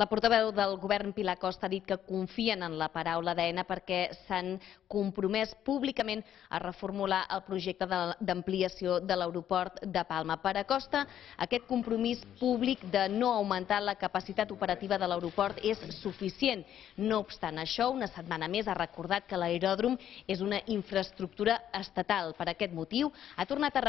La portaveu del govern Pilar Costa ha dit que confien en la paraula d'ENA perquè s'han compromès públicament a reformular el projecte d'ampliació de l'aeroport de Palma. Per a Costa, aquest compromís públic de no augmentar la capacitat operativa de l'aeroport és suficient. No obstant això, una setmana més ha recordat que l'aeròdrom és una infraestructura estatal. Per aquest motiu, ha tornat a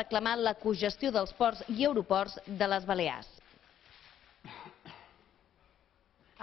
reclamar la cogestió dels ports i aeroports de les Balears.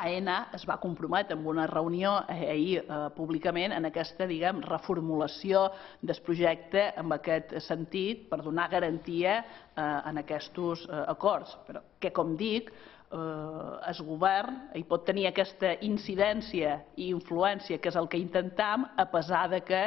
AENA es va comprometre en una reunió eh, ahir eh, públicament en aquesta diguem, reformulació del projecte en aquest sentit per donar garantia eh, en aquests eh, acords. Però que, com dic, el govern pot tenir aquesta incidència i influència, que és el que intentam, a pesar de que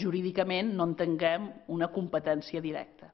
jurídicament no en tinguem una competència directa.